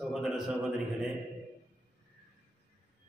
சகோதர சகோதரிகளே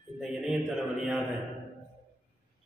இந்த இணையதள வழியாக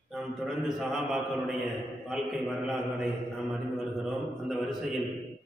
நாம் தொடர்ந்து சகாபாக்களுடைய வாழ்க்கை வரலாறுகளை நாம் அறிந்து வருகிறோம். அந்த வரிசையில்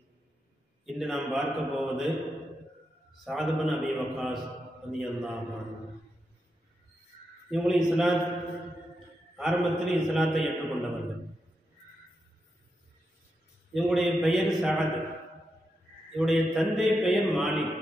இன்று நாம் பார்க்க போவது சாதுபன் அபி வக்காஸ் அலி இவங்களும் இஸ்லாத் ஆரம்பத்தில் இஸ்லாத்தை ஏற்றுக்கொண்டவர்கள். இவங்களுடைய பெயர் சகத் இவருடைய தந்தை பெயர் மாலிக்.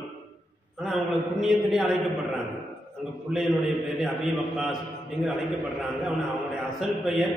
ஆனால் அவங்களை புண்ணியத்திலே அழைக்கப்படுறாங்க. அங்கே பிள்ளையனுடைய பேர் அபி வக்காஸ் அப்படிங்கிற அழைக்கப்படுறாங்க. ஆனால் அவங்களுடைய அசல் பெயர்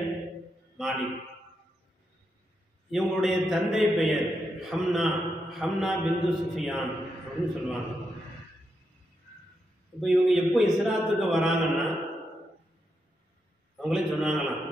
மாலிக். இவங்களுடைய தந்தை பெயர் ஹம்னா ஹம்னா பிந்து சுஃபியான் அப்படின்னு சொல்லுவாங்க. இப்போ இவங்க எப்போ இஸ்லாத்துக்கு வராங்கன்னா அவங்களே சொன்னாங்களாம்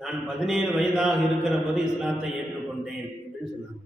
நான் பதினேழு வயதாக இருக்கிற போது இஸ்லாத்தை ஏற்றுக்கொண்டேன் அப்படின்னு சொன்னாங்க.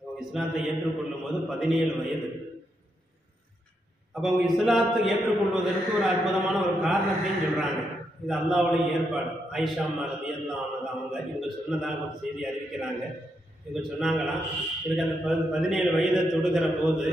அவங்க இஸ்லாத்தை ஏற்றுக்கொள்ளும் போது பதினேழு வயது. அப்போ அவங்க இஸ்லாத்தை ஏற்றுக்கொள்வதற்கு ஒரு அற்புதமான ஒரு காரணத்தையும் சொல்கிறாங்க இது அல்லாவுடைய ஏற்பாடு. ஆயிஷா அம்மா ரதி எல்லாம் அவங்க இவங்க சொன்னதாக ஒரு செய்தி அறிவிக்கிறாங்க. இவங்க சொன்னாங்களாம் எனக்கு அந்த ப பதினேழு வயதை தொடுகிற போது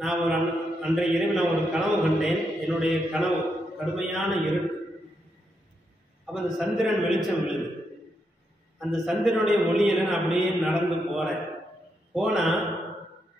நான் ஒரு அன் அன்றைய இரவு நான் ஒரு கனவு கண்டேன். என்னுடைய கனவு கடுமையான இருட்டு. அப்போ அந்த சந்திரன் வெளிச்சம் விழுது. அந்த சந்திரனுடைய ஒளியில் நான் அப்படியே நடந்து போகிறேன் போனால்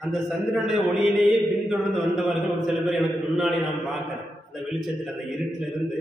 அந்த சந்திரனுடைய ஒளியிலேயே பின்தொடர்ந்து வந்தவர்கள் ஒரு சில பேர் எனக்கு முன்னாடி நான் பார்க்குறேன். அந்த வெளிச்சத்தில் அந்த இருட்டில் இருந்து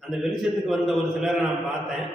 அந்த வெளிச்சத்துக்கு வந்த ஒரு சிலரை நான் பார்த்தேன்.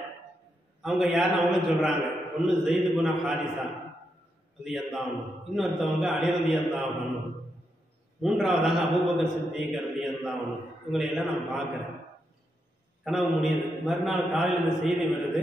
அவங்க யாருன்னு அவங்களும் சொல்கிறாங்க ஒன்று ஜெயிது புனா ஹாரிசா அது இன்னொருத்தவங்க அலிரதி எந்தாவணும் மூன்றாவதாக அபூபக்கர் சித்திக் அருதி இவங்களையெல்லாம் நான் பார்க்குறேன். கனவு முடியுது. மறுநாள் காலையில் இந்த செய்தி வருது.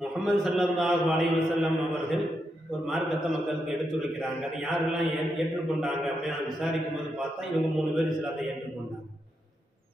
முகமது சல்லல்லாஹு அலைஹி வஸல்லம் அவர்கள் ஒரு மார்க்கத்தை மக்களுக்கு எடுத்துரைக்கிறாங்க. அதை யாரெல்லாம் ஏ ஏற்றுக்கொண்டாங்க அப்படின்னு நான் விசாரிக்கும் போது பார்த்தா இவங்க மூணு பேர் இஸ்லாத்தை ஏற்றுக்கொண்டாங்க.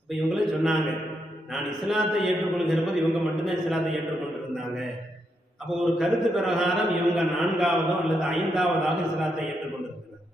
அப்போ இவங்களே சொன்னாங்க நான் இஸ்லாத்தை ஏற்றுக்கொள்கிற போது இவங்க மட்டும்தான் இஸ்லாத்தை ஏற்றுக்கொண்டிருந்தாங்க. அப்போ ஒரு கருத்து பிரகாரம் இவங்க நான்காவதோ அல்லது ஐந்தாவதாக இஸ்லாத்தை ஏற்றுக்கொண்டிருக்கிறாங்க.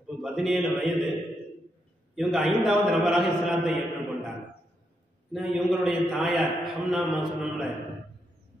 அப்போ பதினேழு வயது இவங்க ஐந்தாவது நபராக இஸ்லாத்தை ஏற்றுக்கொண்டாங்க. ஏன்னா இவங்களுடைய தாயார் ஹம்னாமா சொன்னோம்ல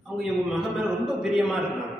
அவங்க இவங்க மகன் மேலே ரொம்ப பிரியமாக இருந்தாங்க.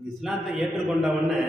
இஸ்லாத்தை ஏற்றுக்கொண்ட உடனே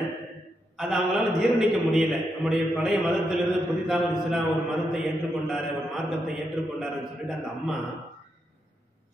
அதை அவங்களால ஜீரணிக்க முடியல. நம்முடைய பழைய மதத்திலிருந்து புதிதாக ஒரு இஸ்லாம் ஒரு மதத்தை ஏற்றுக்கொண்டாரு ஒரு மார்க்கத்தை ஏற்றுக்கொண்டாருன்னு சொல்லிட்டு அந்த அம்மா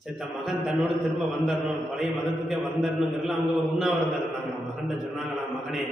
சரி தன் மகன் தன்னோட திரும்ப வந்துடணும் பழைய மதத்துக்கே வந்துடணுங்கிறதுல அவங்க ஒரு உண்ணாவிரதம் இருந்தாங்க மகன்கிட்ட சொன்னாங்களாம் மகனே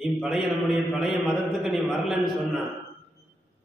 நீ பழைய நம்முடைய பழைய மதத்துக்கு நீ வரலன்னு சொன்னான்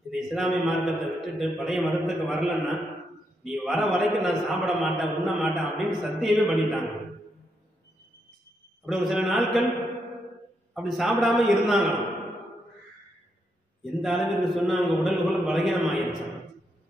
இந்த இஸ்லாமிய மார்க்கத்தை விட்டுட்டு பழைய மதத்துக்கு வரலன்னா நீ வர வரைக்கும் நான் சாப்பிட மாட்டேன் உண்ண மாட்டேன் அப்படின்னு சத்தியமே பண்ணிட்டாங்க. அப்படி ஒரு சில நாட்கள் அப்படி சாப்பிடாம இருந்தாங்களாம். எந்த அளவிற்கு சொன்னால் அவங்க உடல்களும் பலகீனம் ஆயிடுச்சு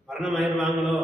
மரணம் ஆயிடுவாங்களோ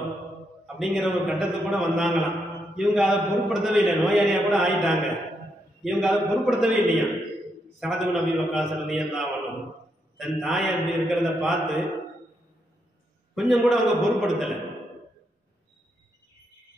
அப்படிங்கிற ஒரு கட்டத்துக்கு கூட வந்தாங்களாம். இவங்க அதை பொருட்படுத்தவே இல்லை நோயாளியாக கூட ஆயிட்டாங்க. இவங்க அதை பொருட்படுத்தவே இல்லையா? சாது நபி வக்காசரதியம் தான் தன் தாயார் இப்படி இருக்கிறத பார்த்து கொஞ்சம் கூட அவங்க பொருட்படுத்தலை.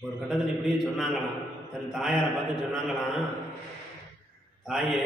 ஒரு கட்டத்தில் இப்படியே சொன்னாங்களாம். தன் தாயாரை பார்த்து சொன்னாங்களாம் தாயே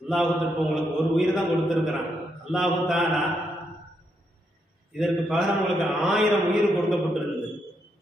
அல்லாஹுத்திற்கு உங்களுக்கு ஒரு உயிர் தான் கொடுத்துருக்குறான். அல்லாஹு தானா இதற்கு பகரம் உங்களுக்கு ஆயிரம் உயிர் கொடுக்கப்பட்டிருந்தது.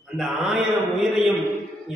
அந்த ஆயிரம் உயிரையும்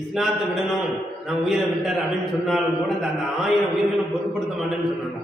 இஸ்லாத்தை விடணும் நான் உயிரை விட்டார் அப்படின்னு சொன்னாலும் கூட அந்த அந்த ஆயிரம் உயிர்களும் பொருட்படுத்த மாட்டேன்னு சொன்னாங்க.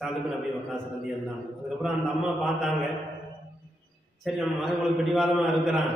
சாதுக்கு நபி வக்காஸ் நம்பி இருந்தாங்க அதுக்கப்புறம் அந்த அம்மா பார்த்தாங்க சரி நம்ம மகன் இவ்வளோ பிடிவாதமாக இருக்கிறான்.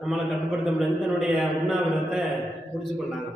நம்மளை கட்டுப்படுத்த முடியாது தன்னுடைய உண்ணாவிரத்தை முடிச்சு கொண்டாங்க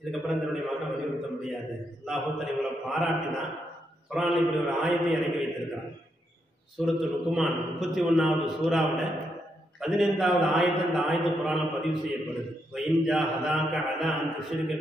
இதுக்கப்புறம் தன்னுடைய மகனை வலியுறுத்த முடியாது. அல்லாஹூ தன் இவங்களை பாராட்டினா குரான் இப்படி ஒரு ஆயத்தை இறக்கி வைத்திருக்கிறான் சூரத்து லுக்குமான் முப்பத்தி ஒன்றாவது சூறாவில் பதினைந்தாவது ஆயத்தை இந்த ஆயத்த குரானில் பதிவு செய்யப்படுது. வைஞ்சா ஹதாக்க அலா அந்த துஷிருக்க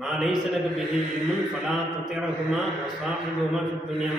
மா லைசனக பிஹி இல்முன் ஃபலா துத்திரகுமா வசாஹிபுமா ஃபி துன்யா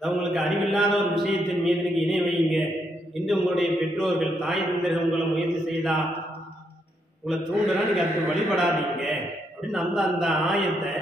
அது உங்களுக்கு அறிவில்லாத ஒரு விஷயத்தின் மீது நீங்கள் இணை வையுங்க. இன்று உங்களுடைய பெற்றோர்கள் தாய் தந்தர்கள் உங்களை முயற்சி செய்தால் உங்களை தூண்டுனா நீங்கள் அதுக்கு வழிபடாதீங்க. அப்படின்னு அந்த அந்த ஆயத்தை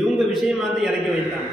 இவங்க விஷயமாத்து இறக்கி வைத்தாங்க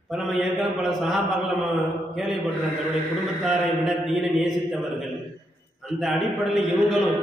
இப்போ நம்ம ஏற்கனவே பல சகாபாக்கள் நம்ம கேள்விப்பட்டிருக்கோம். தன்னுடைய குடும்பத்தாரை விட தீன நேசித்தவர்கள். அந்த அடிப்படையில் இவங்களும்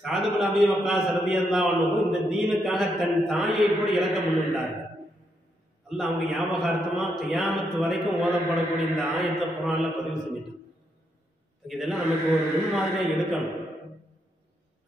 சாதுபுல் அபி மக்கா சரதியந்தாவனும் இந்த தீனுக்காக தன் தாயை கூட இழக்க முன்னுண்டார்கள் அல்ல அவங்க ஞாபகார்த்தமாக கியாமத்து வரைக்கும் ஓதப்படக்கூடிய இந்த ஆயத்தை குரானில் பதிவு செஞ்சுட்டான். இதெல்லாம் நமக்கு ஒரு முன்மாதிரியாக எடுக்கணும்.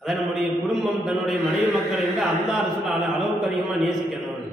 அதான் நம்முடைய குடும்பம் தன்னுடைய மனைவி மக்களை விட அந்த அரசுல அள அளவுக்கு அதிகமாக நேசிக்கணும்.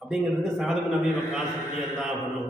அப்படிங்கிறதுக்கு சாதக நபி மக்கள் சத்தியம் தான் அவங்க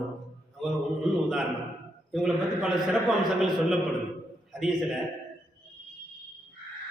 முன் உதாரணம். இவங்களை பற்றி பல சிறப்பு அம்சங்கள் சொல்லப்படுது. ஹதீஸில்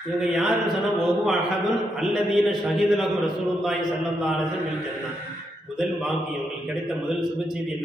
இவங்க யாருன்னு சொன்னால் ஒகு அகதும் அல்லதீன ஷஹீதுலகம் ரசூலுல்லாஹி சல்லந்தாலேசன் அலிசன் முதல் வாக்கு இவங்களுக்கு கிடைத்த முதல் சுப செய்தி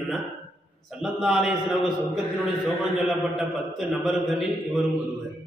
சல்லந்தாலேசன் அவங்க சொர்க்கத்தினுடைய சோகம் சொல்லப்பட்ட பத்து நபர்களில் இவரும் ஒருவர்.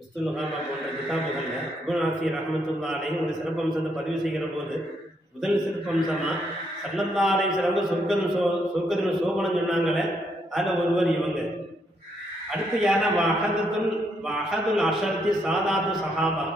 முஸ்துல் நகாபா போன்ற கிதாபுகளில் இபுன் ஆசிர் ரஹமத்துல்லா அலை ஒரு சிறப்பம்சத்தை பதிவு செய்கிற போது முதல் சிறப்பம்சமாக சல்லல்லா சிறந்த சொர்க்கம் சோ சொர்க்கத்தின் சோபனம் சொன்னாங்களே அதில் ஒருவர் இவங்க. அடுத்து யாரா வஹதத்துல் வஹதுல் அஷர்த்தி சாதாத்து சஹாபா.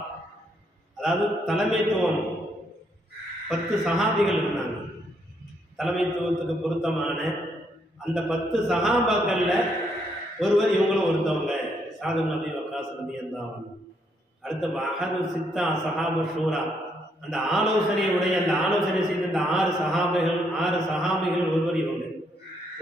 அதாவது தலைமைத்துவம். பத்து சஹாபிகள் இருந்தாங்க. தலைமைத்துவத்துக்கு பொருத்தமான அந்த பத்து சகாபாக்களில் ஒருவர் இவங்களும் ஒருத்தவங்க. சாதம் நபி வக்காஸ் நபி இருந்தாங்க அடுத்து மகது சித்தா சகாபு ஷூரா. அந்த ஆலோசனை உடைய அந்த ஆலோசனை செய்த அந்த ஆறு சஹாபிகள் ஆறு சஹாபிகள் ஒருவர் இவங்க.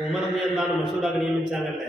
உமரந்து இருந்தாலும் மசூராக நியமிச்சாங்கல்ல.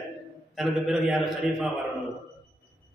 தனக்கு பிறகு யாரும் ஷரீஃபா வரணும்.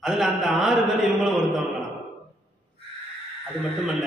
அதில் அந்த ஆறு பேர் இவங்களும் ஒருத்தவங்களாம். அது மட்டுமல்ல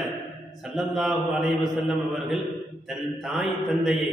சல்லல்லாஹு அலைஹி செல்லம் அவர்கள் தன் தாய் தந்தையை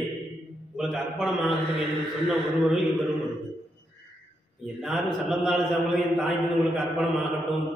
உங்களுக்கு அர்ப்பணமாகட்டும் என்று சொன்ன ஒருவர்கள் இவரும் ஒருவர். எல்லாரும் சல்லல்லாஹு அவங்களையும் என் தாய்க்கு உங்களுக்கு அர்ப்பணமாகட்டும்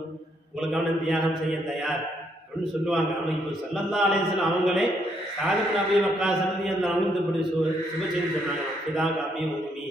உங்களுக்கான தியாகம் செய்ய தயார் அப்படின்னு சொல்லுவாங்க. ஆனால் இப்போ சல்லல்லா அவங்களே சாதிப் நபி மக்கா சரதி அந்த அவங்க இப்படி சு சுபச்செய்தி சொன்னாங்க. பிதா காபி உமி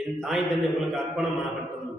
என் தாய் தந்தை உங்களுக்கு அர்ப்பணமாகட்டும்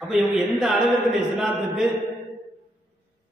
அப்போ இவங்க எந்த அளவிற்கு இந்த இஸ்லாத்துக்கு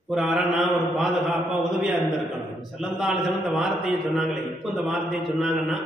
ஒரு அரணா ஒரு பாதுகாப்பாக உதவியாக இருந்திருக்கணும்? செல்லந்தாலும் இந்த வார்த்தையை சொன்னாங்களே இப்போ இந்த வார்த்தையை சொன்னாங்கன்னா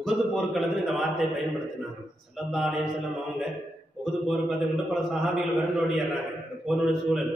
உகது போர்க்களத்தில் இந்த வார்த்தையை பயன்படுத்தினாங்க. செல்லந்தாலயம் செல்லம் அவங்க உகது போர் கொண்டு பல சகாபிகள் விரண்டோடிடுறாங்க இந்த போருடைய சூழல்.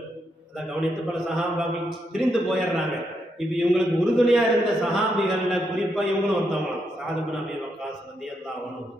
அதை கவனித்து பல சகாபாக்கள் பிரிந்து போயிடுறாங்க. இப்போ இவங்களுக்கு உறுதுணையாக இருந்த சகாபிகள்ல குறிப்பாக இவங்களும் ஒருத்தவங்களாம். சாதுபு நபி வக்காஸ் வந்து அவனும்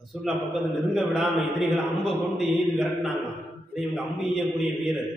ரசூல்லா பக்கத்தில் நெருங்க விடாமல் எதிரிகளை அம்பை கொண்டு எய்து விரட்டினாங்க. இதை இவங்க அம்பு இயக்கக்கூடிய வீரர்.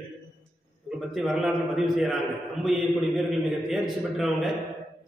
இவங்களை பற்றி வரலாற்றில் பதிவு செய்கிறாங்க அம்பு இயக்கக்கூடிய வீரர்கள் மிக தேர்ச்சி பெற்றவங்க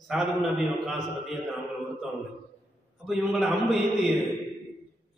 சாதுபு நபி வக்காஸ் நந்தியல்லா அவங்க ஒருத்தவங்க. அப்போ இவங்களை அம்பு எய்து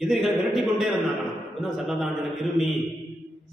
எதிரிகளை விரட்டி கொண்டே இருந்தாங்களாம். அப்படிதான் சல்லதான் எனக்கு இருமி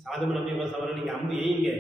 சாது நபி வக்காஸ் நீங்கள் அம்பு ஏய்ங்க.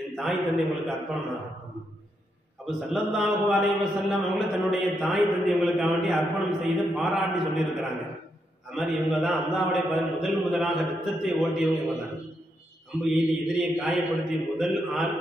என் தாய் தந்தை உங்களுக்கு அர்ப்பணமாகட்டும் அப்போ சல்லல்லாஹு அலைஹி செல்லம் அவங்கள தன்னுடைய தாய் தந்தை இவங்களுக்காக வேண்டி அர்ப்பணம் செய்து பாராட்டி சொல்லியிருக்கிறாங்க. அது மாதிரி இவங்க தான் அல்லாவுடைய பதில் முதல் முதலாக ரத்தத்தை ஓட்டியவங்க இவங்க தான். அம்பு எய்தி எதிரியை காயப்படுத்திய முதல் ஆள்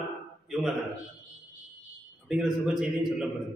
இவங்க தான். அப்படிங்கிற சுப செய்தியும் சொல்லப்படுது.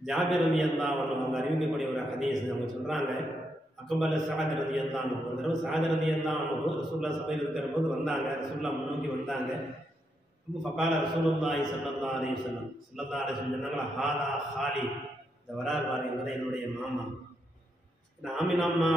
ஜாபிர் ரதி அல்லாஹ் அவங்க அறிவிக்கக்கூடிய ஒரு ஹதீஸ் அவங்க சொல்கிறாங்க அக்கபல சாகர் தான் அல்லாஹ் ஒரு தடவை சாகர் தான் ரசூல்லா சபையில் இருக்கிற போது வந்தாங்க. ரசூல்லா முன்னோக்கி வந்தாங்க. ரொம்ப ஃபக்கால ரசூலுல்லாஹி சல்லல்லா அலைஹி வஸல்லம். சல்லல்லா அலைஹி சொன்னாங்களா ஹாதா ஹாலி. இந்த வரார் பாருங்க என்னுடைய மாமா. இந்த ஆமினாம்மா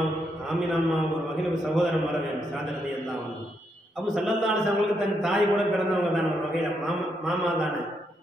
ஆமினாம்மா ஒரு வகையில் சகோதரன் வர வேண்டும் சாதனத்தை தான் அவங்க அப்போ சல்லல்லா அலிஸ் அவங்களுக்கு தன் தாய் கூட பிறந்தவங்க தானே ஒரு வகையில் மாமா மாமா தானே.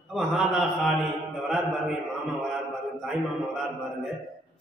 அப்போ ஹாதா ஹாலி. இந்த வரார் பாருங்க மாமா வரார் பாருங்க தாய் மாமா வரார் பாருங்க.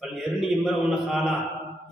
பல் எருணி இம்பரம் ஒன்று ஹாலா.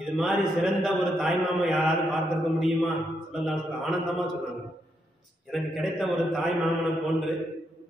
இது மாதிரி சிறந்த ஒரு தாய்மாமா யாராவது பார்த்துருக்க முடியுமா? சொல்லலாம் சொல்ல ஆனந்தமாக சொன்னாங்க. எனக்கு கிடைத்த ஒரு தாய் மாமனை போன்று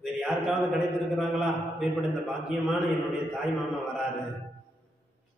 வேறு யாருக்காவது கிடைத்திருக்கிறாங்களா? மேற்பட்ட இந்த பாக்கியமான என்னுடைய தாய் மாமா வராரு.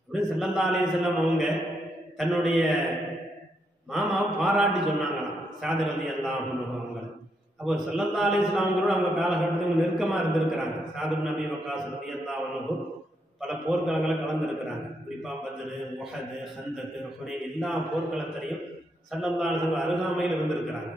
அப்படின்னு செல்லந்தா செல்லம் அவங்க தன்னுடைய மாமாவை பாராட்டி சொன்னாங்களாம். சாதிரதி எல்லாம் அவங்க அப்போ செல்லந்தா அலிஸ்லாம் அவங்களோட அவங்க காலகட்டத்தில் நெருக்கமாக இருந்திருக்கிறாங்க. சாது நபி வக்காஸ் ரதி அல்லா அவனுக்கும் பல போர்க்களங்களை கலந்துருக்கிறாங்க. குறிப்பாக பத்ரு முஹது ஹந்தக்கு ஹுனைன் எல்லா போர்க்களத்திலையும் சல்லல்லா அருகாமையில் இருந்திருக்கிறாங்க.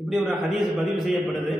இப்படி ஒரு ஹதீஸ் பதிவு செய்யப்படுது.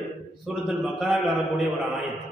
சூரத்தில் பக்கராவில் வரக்கூடிய ஒரு ஆயத்து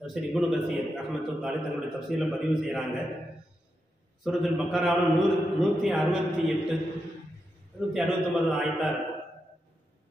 தப்சீர் இபுனு கசீர் ரஹமத்துல்லாலி தங்களுடைய தப்சீரில் பதிவு செய்கிறாங்க சூரத்தில் பக்கராவில் நூறு நூற்றி அறுபத்தி எட்டு நூற்றி அறுபத்தொம்பது ஆயத்தாக இருக்கும்.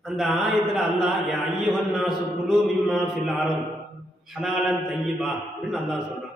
அந்த ஆயத்தில் அல்லாஹ் ஐயோன் நாசு குழு மிம்மா ஃபில் ஆரம் ஹலாலன் தையீபா அப்படின்னு நல்லா சொல்கிறான்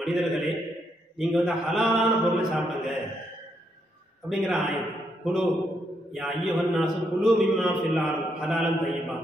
மனிதர்களே நீங்கள் வந்து ஹலாலான பொருளை சாப்பிடுங்க. அப்படிங்கிற ஆயம் குழு யா ஐயுஹன் நாசு குழு மிம்மா ஃபில் ஹலாலன் தையிபா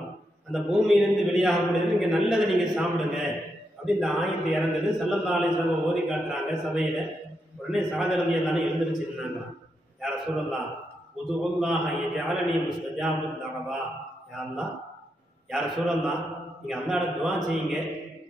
அந்த பூமியிலிருந்து வெளியாகக்கூடியது நீங்கள் நல்லதை நீங்கள் சாப்பிடுங்க. அப்படி இந்த ஆயத்தை இறங்குது. செல்லந்தாலை சங்க ஓதி காட்டுறாங்க சபையில். உடனே சாதரதியை தானே எழுந்திருச்சுருந்தாங்க யார சொல்லலாம் உதுகுல்லாக யாரணி முஸ்தஜாபு தகவா யாரெல்லாம் யார சொல்லலாம் நீங்கள் அல்லாட துவா செய்யுங்க.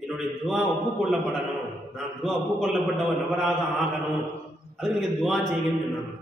என்னுடைய துவா ஒப்புக்கொள்ளப்படணும். நான் துவா ஒப்புக்கொள்ளப்பட்ட ஒரு நபராக ஆகணும். அதுக்கு நீங்கள் துவா செய்யுங்கன்னு சொன்னாங்க.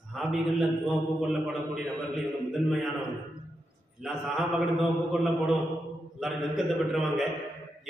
சஹாபிகளில் துவா ஒப்புக்கொள்ளப்படக்கூடிய நபர்கள் இவங்க முதன்மையானவங்க. எல்லா சஹாபகளும் துவா ஒப்புக்கொள்ளப்படும். எல்லாரும் நெருக்கத்தை பெற்றுவாங்க.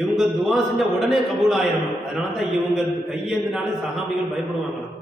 இவங்க துவா செஞ்ச உடனே கபூல் ஆயிரும் அதனால தான் இவங்க கையேந்தினாலே சஹாபிகள் பயப்படுவாங்களாம்.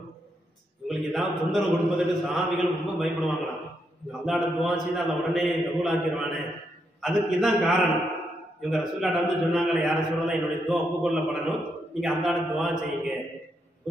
இவங்களுக்கு ஏதாவது தொந்தரவு கொடுப்பதற்கு சஹாபிகள் ரொம்ப பயப்படுவாங்களாம். இவங்க அல்லாட துவா செய்து அதை உடனே கபூல் ஆக்கிடுவானே அதுக்கு இதுதான் காரணம். இவங்க ரசூல்லாட்ட வந்து சொன்னாங்களே யாரை சொல்லலாம் என்னுடைய துவா ஒப்புக்கொள்ளப்படணும். நீங்கள் அந்தாட துவா செய்யுங்க. இப்போ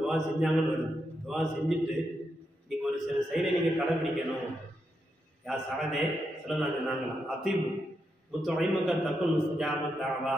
துவா செஞ்சாங்கன்னு வருது. துவா செஞ்சுட்டு நீங்கள் ஒரு சில செயலை நீங்கள் கடைப்பிடிக்கணும் யார் சரதே சொல்லலாம் சொன்னாங்களாம் அத்தீபு. முத்துழைமுக தக்கு முஸ்ஜாபு தாவா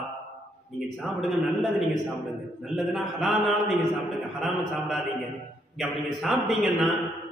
நீங்கள் சாப்பிடுங்க நல்லது நீங்கள் சாப்பிடுங்க. நல்லதுன்னா ஹலானாலும் நீங்கள் சாப்பிடுங்க. ஹராம சாப்பிடாதீங்க. இங்கே அப்படி நீங்கள் சாப்பிட்டீங்கன்னா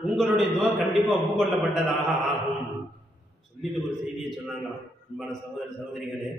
உங்களுடைய துவா கண்டிப்பாக ஒப்புக்கொள்ளப்பட்டதாக ஆகும். சொல்லிட்டு ஒரு செய்தியை சொன்னாங்களாம் அன்பான சகோதர சகோதரிகளே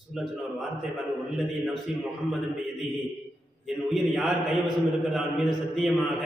சொல்ல சொன்ன ஒரு வார்த்தை பாருங்க. உள்ளதி நப்சி முகம்மது எதிகி என் உயிர் யார் கைவசம் இருக்கிறதோ அவன் மீது சத்தியமாக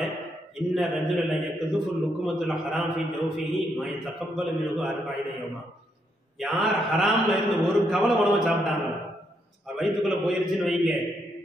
இன்ன ரஜுல எக்குதுஃபுல் லுக்குமத்துல ஹராம் ஃபி ஜௌஃபிஹி மை தக்கப்பல் மினுகு அருபாயினையோமா யார் ஹராமில் இருந்து ஒரு கவலை உணவை சாப்பிட்டாங்க அவர் வயிற்றுக்குள்ளே போயிருச்சுன்னு வைங்க.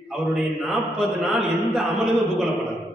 அவருடைய நாற்பது நாள் எந்த அமலுமே புகழப்படாது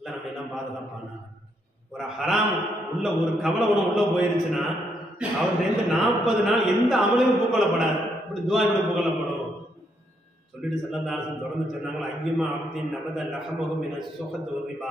எல்லாம் நம்ம எல்லாம் பாதுகாப்பானா ஒரு ஹராம் உள்ள ஒரு கவலை உணவு உள்ளே போயிருச்சுன்னா அவர்கிட்ட நாற்பது நாள் எந்த அமலையும் பூக்கொள்ளப்படாது. இப்படி துவா இப்படி பூக்கொள்ளப்படும். சொல்லிட்டு செல்லந்தாரசன் தொடர்ந்து சொன்னாங்களா ஐயமா அப்தின் நபத லஹமகம் என சுகத்து உரிபா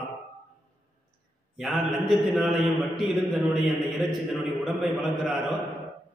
யார் லஞ்சத்தினாலையும் வட்டி இருந்தனுடைய தன்னுடைய அந்த இறைச்சி தன்னுடைய உடம்பை வளர்க்கிறாரோ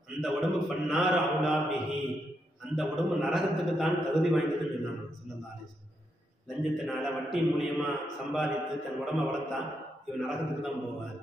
அந்த உடம்பு பண்ணார் அவுலா பிஹி. அந்த உடம்பு நரகத்துக்கு தான் தகுதி வாய்ந்ததுன்னு சொன்னாங்க செல்லந்தாரசன் லஞ்சத்தினால வட்டி மூலியமாக சம்பாதித்து தன் உடம்பை வளர்த்தா இவன் நரகத்துக்கு தான் போவார்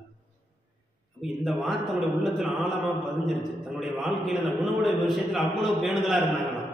அப்போ இந்த வார்த்தை அவங்களுடைய உள்ளத்தில் ஆழமாக பதிஞ்சிருச்சு. தன்னுடைய வாழ்க்கையில் அந்த உணவுடைய விஷயத்தில் அவ்வளோ பேணுதலாக இருந்தாங்களாம்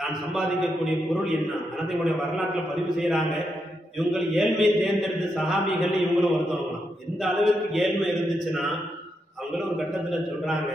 தான் சம்பாதிக்கக்கூடிய பொருள் என்ன? அதனால வரலாற்றில் பதிவு செய்கிறாங்க இவங்கள் ஏழ்மையை தேர்ந்தெடுத்த சகாபிகள் இவங்களும் ஒருத்தவங்களாம். எந்த அளவிற்கு ஏழ்மை இருந்துச்சுன்னா அவங்களும் ஒரு கட்டத்தில் சொல்கிறாங்க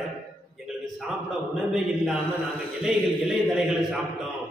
எங்களுக்கு சாப்பிட உணவே இல்லாமல் நாங்கள் இலைகள் இலை தலைகளை சாப்பிட்டோம்.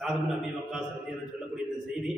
சாதுபு நபி மக்கா சந்தியன்னு சொல்லக்கூடிய இந்த செய்தி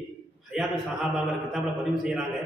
ஹயாத்து சஹாபாங்கிற கிதாபில் பதிவு செய்கிறாங்க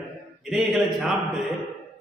இலைகளை சாப்பிட்டு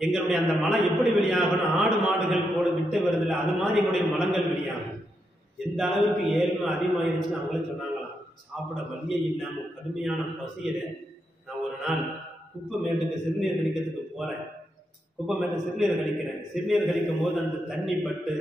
எங்களுடைய அந்த மலம் எப்படி வெளியாகணும் ஆடு மாடுகள் போடு விட்டு வருதில்ல அது மாதிரி எங்களுடைய மலங்கள் வெளியாகும். எந்த அளவுக்கு ஏழ்மை அதிகமாயிருச்சுன்னு அவங்களே சொன்னாங்களாம் சாப்பிட வழியே இல்லாமல் கடுமையான பசியில நான் ஒரு நாள் குப்பை மேட்டுக்கு சிறுநீர் கழிக்கிறதுக்கு போகிறேன் குப்பை மேட்டு சிறுநீர் கழிக்கிறேன் சிறுநீர் கழிக்கும் போது அந்த தண்ணி பட்டு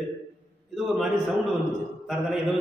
ஏதோ ஒரு மாதிரி சவுண்டு வந்துச்சு. தரதர ஏதோ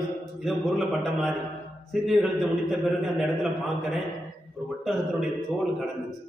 ஏதோ பொருளை பட்ட மாதிரி. சிறுநீர் கழித்து முடித்த பிறகு அந்த இடத்துல பார்க்குறேன் ஒரு ஒட்டகத்தினுடைய தோல் கடந்துச்சு.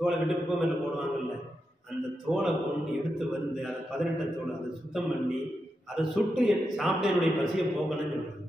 தோலை விட்டு குப்பை மேலே போடுவாங்கல்ல அந்த தோலை கொண்டு எடுத்து வந்து அதை பதினெட்டு தோலை அதை சுத்தம் பண்ணி அதை சுட்டு என் சாப்பிட்டு என்னுடைய பசியை போக்கணும்னு சொல்கிறாங்க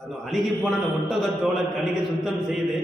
அது அழுகி போன அந்த தோலை கழுகி சுத்தம் செய்து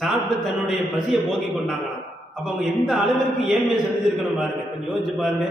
சாப்பிட்டு தன்னுடைய பசியை போக்கி கொண்டாங்களாம். அப்போ அவங்க எந்த அளவிற்கு ஏழ்மையை செஞ்சிருக்கணும் பாருங்க. கொஞ்சம் யோசிச்சு பாருங்க.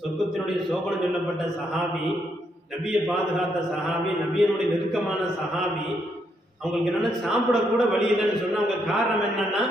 சொர்க்கத்தினுடைய சோகனம் சொல்லப்பட்ட சஹாபி நபியை பாதுகாத்த சஹாபி நபியனுடைய நெருக்கமான சஹாபி அவங்களுக்கு என்னென்னா சாப்பிடக்கூட வழி இல்லைன்னு சொன்னால் அவங்க காரணம் என்னன்னா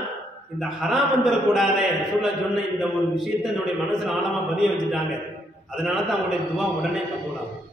இந்த ஹராம் கூடாதே சொல்ல சொன்ன இந்த ஒரு விஷயத்த என்னுடைய மனசில் ஆழமாக பதிய வச்சுட்டாங்க. அதனால தான் அவங்களுடைய துவா உடனே கபூலாகும்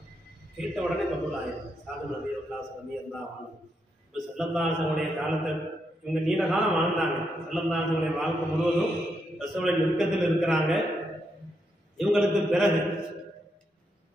கேட்ட உடனே கபூலாயிரும் சாது நபி அல்லாஸ் நபி அல்லா இப்போ செல்லந்தாசனுடைய காலத்தில் இவங்க நீண்ட காலம் வாழ்ந்தாங்க. செல்லந்தாசனுடைய வாழ்க்கை முழுவதும் ரசோடைய நெருக்கத்தில் இருக்கிறாங்க. இவங்களுக்கு பிறகு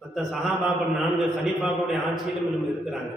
மற்ற சஹாபாக்கள் நான்கு ஹலீஃபாக்களுடைய ஆட்சியிலும் இவங்க இருக்கிறாங்க.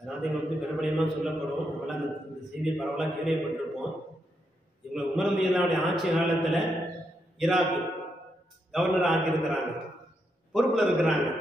அதனால இவங்களுக்கு பெரும்படியமாக சொல்லப்படும். நம்மளால் அந்த இந்த செய்தியை பரவலாக கேள்விப்பட்டிருப்போம். இவங்களை உமரந்தியனுடைய ஆட்சி காலத்தில் ஈராக்கு கவர்னர் ஆக்கியிருக்கிறாங்க. பொறுப்பில் இருக்கிறாங்க.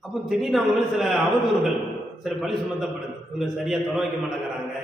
அப்போ திடீர்னு அவங்க சில அவதூறுகள் சில பழி சுமத்தப்படுது. இவங்க சரியாக தொலை வைக்க மாட்டேங்கிறாங்க.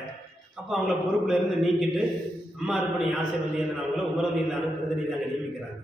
அப்போ அவங்கள பொறுப்பில் இருந்து நீக்கிட்டு அம்மா இருப்பணி ஆசை வந்தியன் அவங்கள உமரந்தியிலான பிரதிநிதியாக நியமிக்கிறாங்க.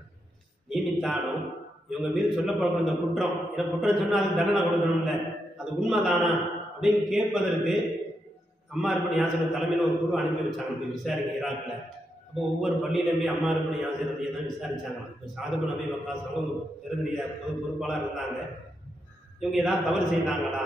நியமித்தாலும் இவங்க மீது சொல்லப்படக்கூடிய இந்த குற்றம் ஏன்னா குற்றம் சொன்னால் அதுக்கு தண்டனை கொடுக்கணும்ல. அது உண்மைதானா? அப்படின்னு கேட்பதற்கு அம்மா இருப்பணி யாசன தலைமையில் ஒரு குழு அனுப்பி வச்சாங்க. போய் விசாரிங்க ஈராக்கில் அப்போ ஒவ்வொரு பள்ளியிலுமே அம்மா இருப்பணி யாசனத்தையே தான் விசாரித்தாங்க இப்போ சாதுபு நபி மக்கா அவங்க பிரதிநிதியாக பொது பொறுப்பாளர் இருந்தாங்க. இவங்க ஏதாவது தவறு செய்தாங்களா?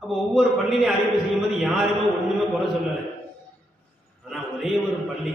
அப்போ ஒவ்வொரு பள்ளியிலையும் அறிவு செய்யும்போது யாருமே ஒன்றுமே குறை சொல்லலை. ஆனால் ஒரே ஒரு பள்ளி.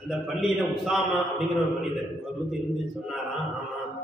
அந்த பள்ளியில் உசாமா அப்படிங்கிற ஒரு மனிதர். அவர் வந்து இருந்து சொன்னாராம் ஆமாம்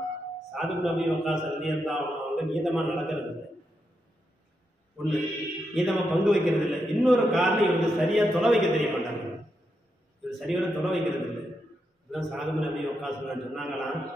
சாதுபு நபி மக்கா இருந்தால் அவங்க நீதமாக நடக்கிறது இல்லை. ஒன்று நீதமாக பங்கு வைக்கிறது இல்லை. இன்னொரு காரணம் இவங்க சரியாக தொலை வைக்க தெரிய மாட்டாங்க. இவர் சரியான தொலை வைக்கிறது இல்லை. இதுதான் சாதுப் நபி வக்காஸ் சொன்னாங்களாம்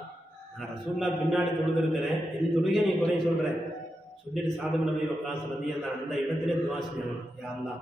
நான் ரசூல்லா பின்னாடி தொழுதுருக்கிறேன். என் தொழுகை நீ குறைய சொல்கிறேன் சொல்லிட்டு சாதம் நபி வக்காஸ் வந்து அந்த அந்த இடத்துல துவா செஞ்சாங்க. யாரெல்லாம்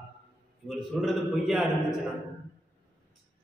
இவர் சொல்கிறது பொய்யா இருந்துச்சுன்னா?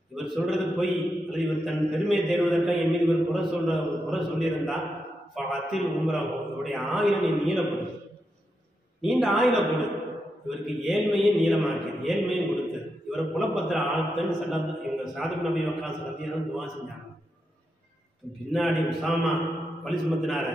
இவர் சொல்கிறது பொய். அல்லது இவர் தன் பெருமையை தேடுவதற்காக என் மீது இவர் குறை சொல்ற குறை சொல்லியிருந்தால் அத்தில் உமராகும் இவருடைய ஆயுதம் நீ நீளப்படு நீண்ட ஆயுள கொடு. இவருக்கு ஏழ்மையை நீளமாக்கியது. ஏழ்மையும் கொடுத்து இவரை குழப்பத்தில் ஆழ்த்துன்னு செல்ல இவங்க சாதுப் நபி வக்காஸ் ரத்தியான துவா செஞ்சாங்க. பின்னாடி உசாமா பழி சுமத்தினார.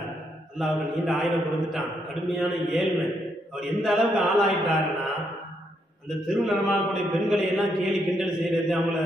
அல்ல அவர்கள் நீண்ட ஆயுதம் கொடுத்துட்டான். கடுமையான ஏழ்மை. அவர் எந்த அளவுக்கு ஆளாயிட்டாருன்னா அந்த தெருவில் பெண்களை எல்லாம் கேலி கிண்டல் செய்கிறது அவங்கள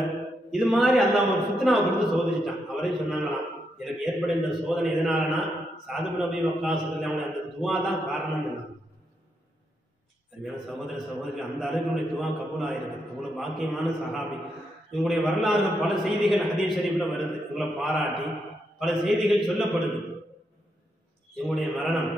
இது மாதிரி அல்ல ஒரு சுத்தனாவை கொடுத்து சோதிச்சிட்டான். அவரே சொன்னாங்களாம் எனக்கு ஏற்பட இந்த சோதனை எதனாலனா சாதுபு நபி வக்காசத்தில் அவங்க அந்த துவா தான் காரணம் சொன்னாங்க. அதுமாதிரி சகோதர சகோதரி அந்த அளவுக்கு துவா கபூலாக இருக்குது அவ்வளோ பாக்கியமான சஹாபி. இவங்களுடைய வரலாறு பல செய்திகள் ஹதீப் ஷரீஃபில் வருது. இவங்களை பாராட்டி பல செய்திகள் சொல்லப்படுது. இவங்களுடைய மரணம்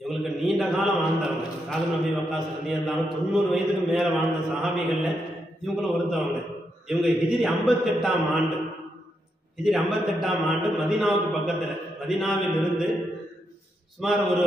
இவங்களுக்கு நீண்ட காலம் வாழ்ந்தவங்க. சாது நபி வக்காஸ் இருந்தாலும் தொண்ணூறு வயதுக்கு மேலே வாழ்ந்த சஹாபிகளில் இவங்களும் ஒருத்தவங்க. இவங்க ஹிஜிரி ஐம்பத்தெட்டாம் ஆண்டு. ஹிஜிரி ஐம்பத்தெட்டாம் ஆண்டு மதினாவுக்கு பக்கத்தில் மதினாவில் இருந்து சுமார் ஒரு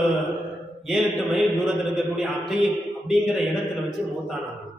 ஏழு எட்டு மைல் தூரத்தில் இருக்கக்கூடிய அக்கை அப்படிங்கிற இடத்துல வச்சு மூத்தானாங்க.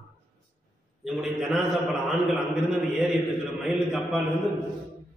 எங்களுடைய ஜனாசா பல ஆண்கள் அங்கிருந்து அந்த ஏறி இருக்கிற மைலுக்கு அப்பால் இருந்து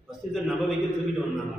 மஸ்ஜித் திருப்பிட்டு வந்தாங்க.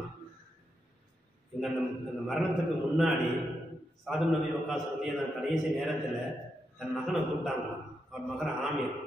இந்த அந்த அந்த மரணத்துக்கு முன்னாடி சாதம் நபி வக்காஸ் வந்து அந்த கடைசி நேரத்தில் தன் மகனை கூப்பிட்டாங்களாம் அவர் மகன் ஆமீர்.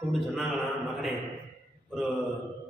கூப்பிட்டு சொன்னாங்களாம் மகனே ஒரு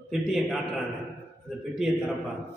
பெட்டியை காட்டுறாங்க. அந்த பெட்டியை திறப்பா.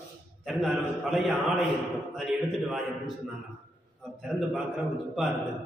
திறந்து அதில் ஒரு பழைய ஆடை இருக்கும். அதை எடுத்துகிட்டு வா அப்படின்னு சொன்னாங்க. அவர் திறந்து பார்க்குற ஒரு ஜிப்பா இருக்குது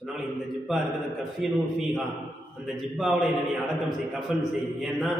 சொன்னாங்க இந்த ஜிப்பா இருக்குது கஃபீனு ஃபீஹா. அந்த ஜிப்பாவில் என்னை நீ அடக்கம் செய் கஃபன் செய். ஏன்னா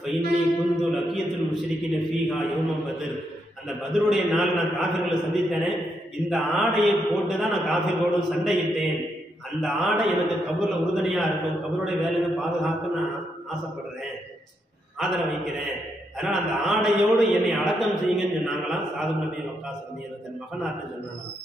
ஃபைனி குந்து லக்கியத்துல் முஷ்ரிக்கின ஃபீஹா யோமம் பதில் அந்த பதிலுடைய நாள் நான் காஃபிர்களை சந்தித்தேனே. இந்த ஆடையை போட்டு தான் நான் காஃபிர்களோடு சண்டையிட்டேன். அந்த ஆடை எனக்கு கபூரில் உறுதுணையாக இருக்கும். கபருடைய வேலையை பாதுகாக்க நான் ஆசைப்படுறேன். ஆதரவு வைக்கிறேன். அதனால் அந்த ஆடையோடு என்னை அடக்கம் செய்யுங்கன்னு சொன்னாங்களாம். சாது நபி வக்காஸ் தன் மகனார்னு சொன்னாங்களாம்.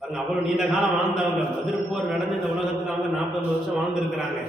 பாருங்க அவ்வளோ நீண்ட காலம் வாழ்ந்தவங்க பதில் நடந்து இந்த உலகத்தில் அவங்க நாற்பது வருஷம் வாழ்ந்துருக்கிறாங்க.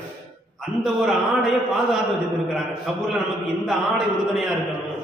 அந்த ஒரு ஆடையை பாதுகாத்து வச்சுருக்கிறாங்க கபூரில் நமக்கு இந்த ஆடை உறுதுணையாக இருக்கணும்.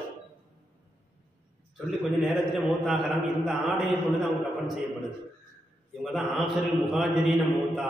சொல்லி கொஞ்சம் நேரத்தில் மூத்தாகிறாங்க. இந்த ஆடையை கொண்டு தான் அவங்க கப்பன் செய்யப்படுது. இவங்க தான் ஆசரில் முஹாஜிரின மூத்தா.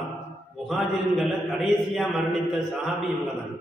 முஹாஜிரின்களில் கடைசியாக மரணித்த சஹாபி இவங்க தான்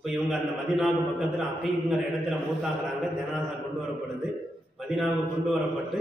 அப்போ இவங்க அந்த மதினாவுக்கு பக்கத்தில் அக்கைங்கிற இடத்துல மூத்தாகிறாங்க ஜனாசா கொண்டு வரப்படுது. மதினாவுக்கு கொண்டு வரப்பட்டு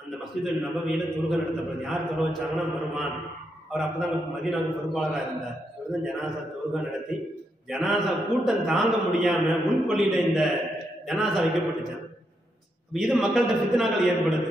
அந்த மஸ்ஜிது நபவியில் துருகம் நடத்தப்படுது. யார் தொலை வச்சாங்கன்னா மருமான் அவர் அப்போ தான் மதினாவுக்கு பொறுப்பாளராக இருந்தார். இவர் தான் ஜனாசா துருகம் நடத்தி ஜனாசா கூட்டம் தாங்க முடியாமல் முன்பள்ளியில் இந்த ஜனாசா வைக்கப்பட்டுச்சான். அப்போ இது மக்கள்கிட்ட சித்தனாக்கள் ஏற்படுது.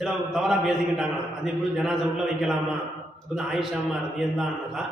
சில தவறாக பேசிக்கிட்டாங்களாம். அதே போல் ஜனாசா உள்ளே வைக்கலாமா? அப்போ தான் ஆயிஷாமா இருந்தான்னாக்கா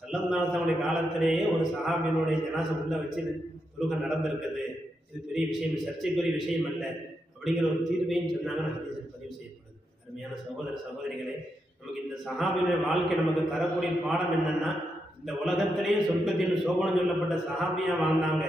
செல்லந்தாசனுடைய காலத்திலேயே ஒரு சஹாபியனுடைய ஜனாசம் உள்ள வச்சு தொழுகை நடந்திருக்குது. இது பெரிய விஷயம் சர்ச்சைக்குரிய விஷயம் அல்ல. அப்படிங்கிற ஒரு தீர்வையும் சொன்னாங்கன்னு ஹதீஸில் பதிவு செய்யப்படுது. அருமையான சகோதர சகோதரிகளே நமக்கு இந்த சஹாபியுடைய வாழ்க்கை நமக்கு தரக்கூடிய பாடம் என்னன்னா இந்த உலகத்திலேயே சொர்க்கத்தின் சோபனம் சொல்லப்பட்ட சஹாபியாக வாழ்ந்தாங்க.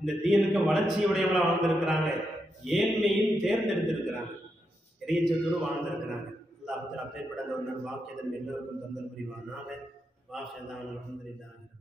இந்த தீனுக்கு வளர்ச்சியுடையவளாக வாழ்ந்திருக்கிறாங்க. ஏழ்மையும் தேர்ந்தெடுத்திருக்கிறாங்க. இறையச்சத்தோடு வாழ்ந்திருக்கிறாங்க. அல்லாஹத்தில் அப்பேற்பட்ட அந்த ஒரு நல் வாக்கியதன் எல்லோருக்கும் தந்தல் புரிவானாக. வாசதான் அலமதுல்லாஹி